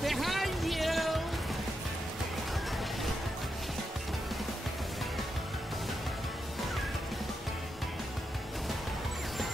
Behind you!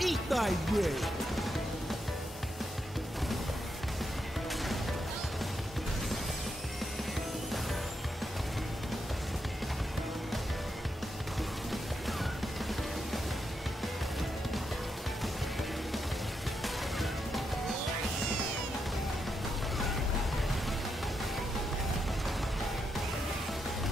Eat thy way!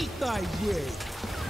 Eat thy way!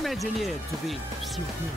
I'm engineered to be superior.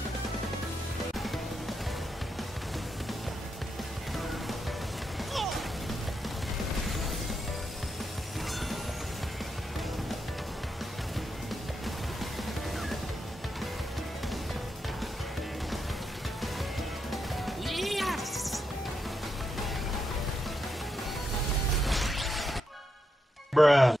Bruh.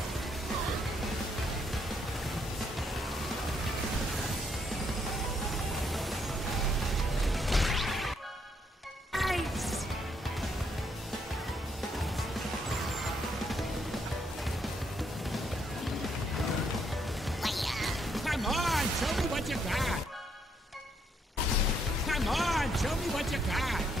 Come on, show me what you got.